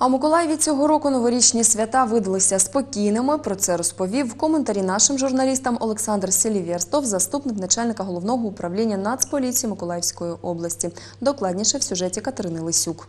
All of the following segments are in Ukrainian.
А Миколаєві цього року новорічні свята видалися спокійними. Про це розповів в коментарі нашим журналістам Олександр Селіверстов, заступник начальника головного управління Нацполіції Миколаївської області. Докладніше в сюжеті Катерини Лисюк.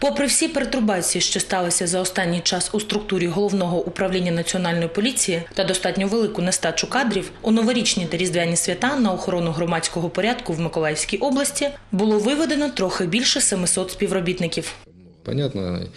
Попри всі пертурбації, що сталися за останній час у структурі головного управління національної поліції та достатньо велику нестачу кадрів, у новорічні та різдвяні свята на охорону громадського порядку в Миколаївській області було виведено трохи більше 700 співробітників. Понятно,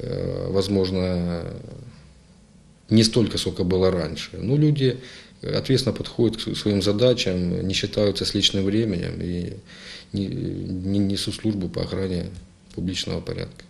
э, возможно, не столько, сколько было раньше. Но люди ответственно подходят к своим задачам, не считаются с личным временем и не- не несут службу по охране публичного порядка.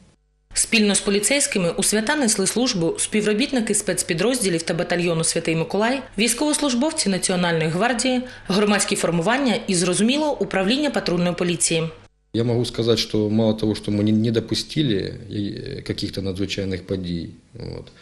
Спільно з поліцейськими у свята несли службу співробітники спецпідрозділів та батальйону Святий Миколай, військовослужбовці Національної гвардії, громадські формування і, зрозуміло, управління патрульної поліції. Я могу сказать, что мало того, что мы не- не допустили э, каких-то надзвычайных подій, вот,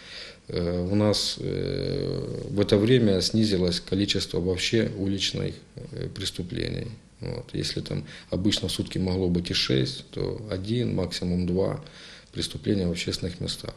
э, у нас э, в это время снизилось количество вообще уличных э, преступлений. Вот. Если там обычно в сутки могло быть и 6, то один, максимум два преступления в общественных местах.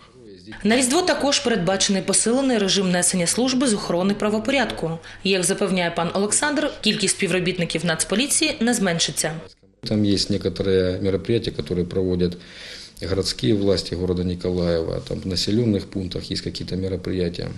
На Різдво також передбачений посилений режим несення служби з охорони правопорядку. Як запевняє пан Олександр, кількість співробітників Нацполіції не зменшиться. Там есть некоторые мероприятия, которые проводят городские власти города Николаева, там в населенных пунктах есть какие-то мероприятия.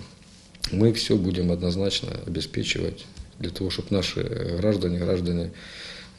Мы все будем однозначно обеспечивать для того, чтобы наши граждане, граждане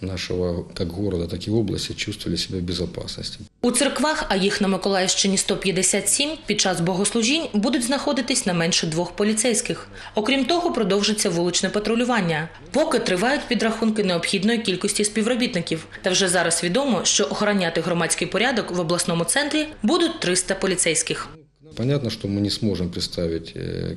нашего как города, так и области чувствовали себя в безопасности. У церквах, а їх на Миколаївщині 157, під час богослужінь будуть знаходитись не менше двох поліцейських. Окрім того, продовжиться вуличне патрулювання. Поки тривають підрахунки необхідної кількості співробітників. Та вже зараз відомо, що охороняти громадський порядок в обласному центрі будуть 300 поліцейських. Понятно, что мы не сможем представить э,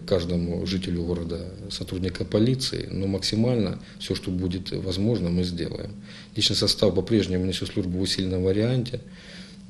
каждому жителю города сотрудника полиции, но максимально все, что будет возможно, мы сделаем. Личный состав по-прежнему несет службу в усиленном варианте,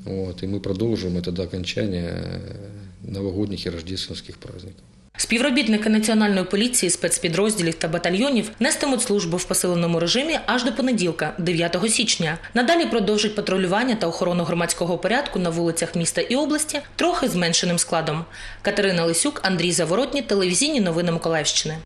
вот, и мы продолжим это до окончания э, новогодних и рождественских праздников. Співробітники національної поліції, спецпідрозділів та батальйонів нестимуть службу в посиленому режимі аж до понеділка, 9 січня. Надалі продовжать патрулювання та охорону громадського порядку на вулицях міста і області трохи зменшеним складом. Катерина Лисюк, Андрій Заворотні, телевізійні новини Миколаївщини.